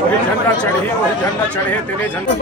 वही झंडा चढ़ी, वही झंडा चढ़े, तेरे झंडा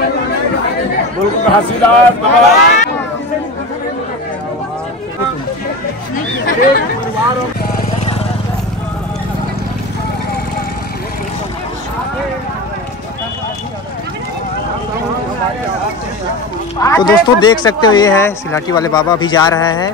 तो दोस्तों, देख सकते हो ये है, सिलाटी वाले बाबा अभी जा रहा है।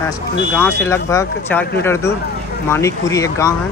गाँव से लगभग चार किलोमीटर दूर। मानिकपुरी एक गाँव है।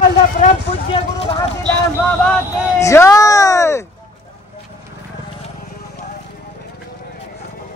जय!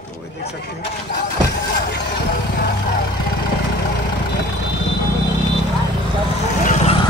तो ये देख सकते हैं।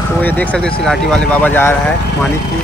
तो ये देख सकते हो सिलाटी वाले बाबा जा रहा है मानिकपुर।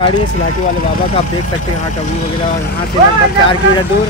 गाड़ी सिलाटी वाले बाबा का आप देख सकते हैं यहाँ टबू वगैरह यहाँ से लगभग चार किलोमीटर दूर।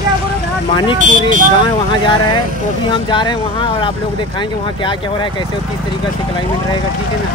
मानिकपुर एक गाँव वहाँ जा रहा है। तो भी हम जा रहे हैं वहाँ और आप लोग दिखाएँगे वहाँ क्या क्या हो रहा है कैसे किस तरीके से क्लाइमेट रहेगा ठीक है ना?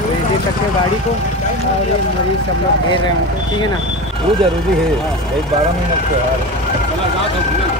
तो ये देख सकते हो गाड़ी को और ये मरीज़ सब लोग घेर रहे हैं उनको ठीक है ना? वो ज़रूरी है। एक बारह महीने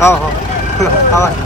हाँ। हाँ आवाज़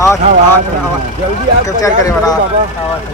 आवाज़ आवाज़ आवाज़ जल्दी आप कैप्चर करें बड़ा बाबा आवाज़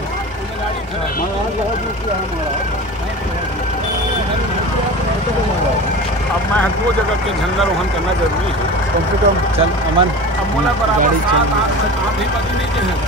अब मैं दो जगह के झंडारोहण करना ज़रूरी है। कम से कम चल अमन। अब मोला बराबर सात आठ बजे आप भी नहीं के हैं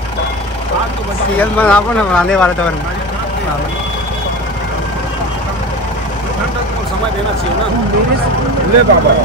आठ तो बजे। सीएल में आपको ना बनाने वाले तो को समय देना चाहिए ना। ले बाबा।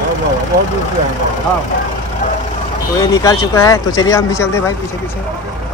हाँ बाबा बहुत दूर से हाँ। तो ये निकल चुका है। तो चलिए, हम भी चलते भाई पीछे पीछे।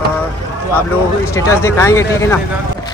और आप लोग को स्टेटस दिखाएँगे, ठीक है ना?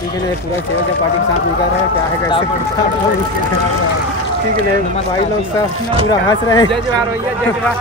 ठीक है ना पूरा सेवा जब पार्टी के साथ निकल रहा है, क्या है, कैसे? ठीक है ना, भाई लोग सब पूरा हंस रहे हैं जय जवाहर भैया जय जवाहर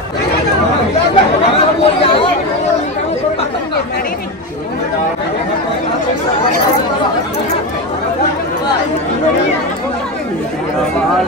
पाछे आवाज़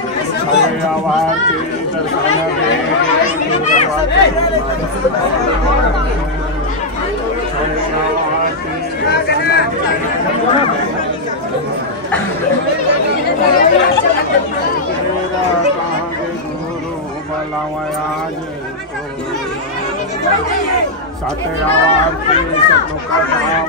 सत्यवार के सतु का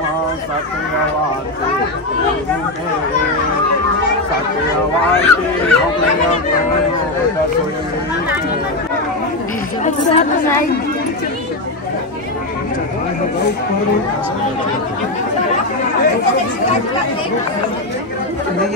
नाम सत्यवार के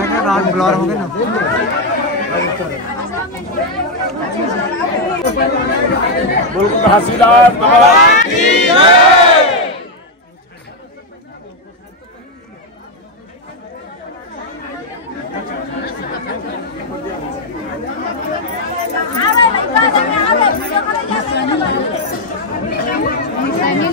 आगे रात ब्लॉर हो ना बिल्कुल हसीदार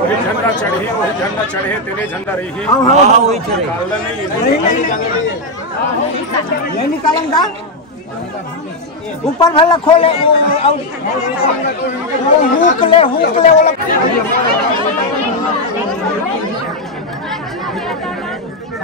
वही झंडा चढ़ी वही झंडा चढ़े तेरे झंडा रही। निकालना नहीं निकालेंगा ऊपर भला खोले वो वो हुक ले हुक ले वाला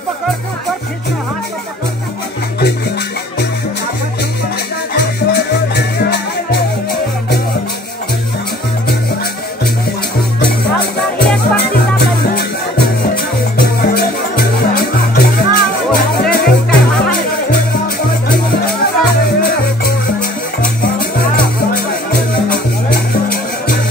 пока.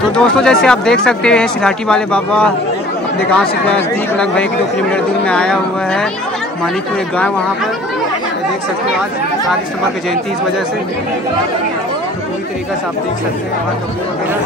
तो दोस्तों, जैसे आप देख सकते हैं, सिलाटी वाले बाबा अपने गाँव से नज़दीक लगभग एक दो किलोमीटर दूर में आया हुआ है। मानिकपुर एक गाँव वहाँ पर। तो देख सकते हो आज सात सितंबर की जयंती इस वजह से। तो पूरी तरीके से आप देख सकते हैं, वहाँ कपड़े वगैरह।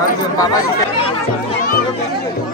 और जो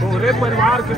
पूरे परिवार के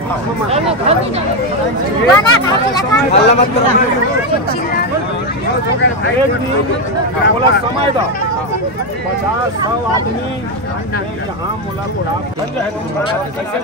एक दिन बोला समय दो। पचास सौ आदमी यहाँ मोला बुढ़ा कैसे